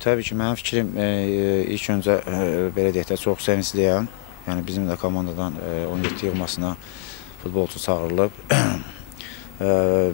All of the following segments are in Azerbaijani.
Təbii ki, mənim fikrim e, ilk öncə e, belə deyək də çox sevincliyəm. Yəni bizim də komandadan e, 17 yığmasına futbolçu çağırılıb. e,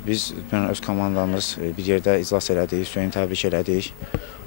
biz mən öz komandamız e, bir yerdə iclas elədik, Hüseyni təbrik elədik.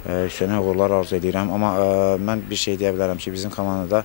E, Hüseynə uğurlar arzu edirəm, amma e, mən bir şey deyə bilərəm ki, bizim komandada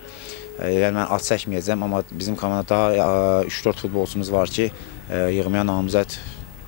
e, yəni mən ad çəkməyəcəm, amma bizim komandada daha e, 3-4 futbolçumuz var ki, e, yığmaya namizəd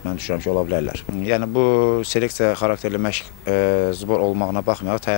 mən düşünürəm ki, ola bilərlər. Yəni bu seleksiya xarakterli məşq e, zbor olmağına baxmayaraq, tə,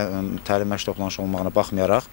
təlim məşq toplanışı olmağına baxmayaraq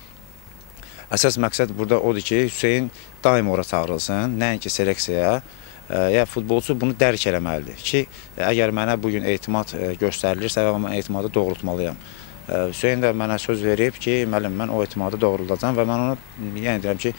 əsas məqsəd burada odur ki, Hüseyn daim ora çağırılsın, nəinki seleksiyaya. E, ya futbolçu bunu dərk eləməlidir ki, əgər mənə bu gün etimad e, göstərilirsə və mən etimadı doğrultmalıyam. E, Hüseyn də mənə söz verib ki, müəllim mən o etimadı doğruldacam və mən onu yəni deyirəm ki,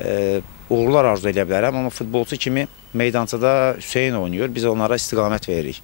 uğurlar arzu edə bilərəm, amma futbolçu kimi meydançada Hüseyn oynayır, biz onlara istiqamət veririk.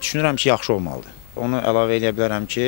Düşünürəm ki, yaxşı olmalıdır. Onu əlavə edə bilərəm ki,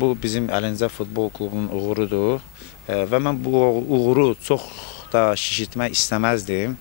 bu bizim Əlincə Futbol Klubunun uğurudur və mən bu uğuru çox da şişirtmək istəməzdim.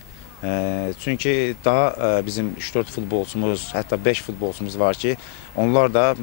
E, Çünki daha e, bizim 3-4 futbolçumuz, hətta 5 futbolçumuz var ki, onlar da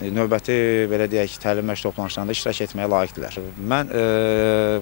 növbəti belə deyək təlim məşq toplanışlarında iştirak etməyə layiqdirlər. Mən e,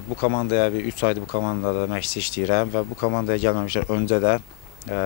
bu komandaya bir 3 aydır bu komandada məşqçi işləyirəm və bu komandaya gəlməmişdən öncə də e,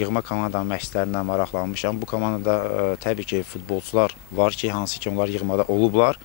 yığma komandanın məşqçilərindən maraqlanmışam. Bu komandada e, təbii ki, futbolçular var ki, hansı ki, onlar yığmada olublar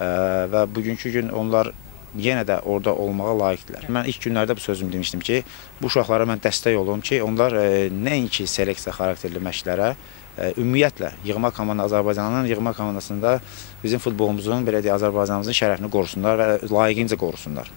e, və bugünkü gün onlar yenə də orada olmağa layiqdirlər. Mən ilk günlərdə bu sözümü demişdim ki, bu uşaqlara mən dəstək olum ki, onlar e, nəinki seleksiya xarakterli məşqlərə, e, ümumiyyətlə yığma komanda Azərbaycanın yığma komandasında bizim futbolumuzun belə deyək Azərbaycanımızın şərəfini qorusunlar və layiqincə qorusunlar.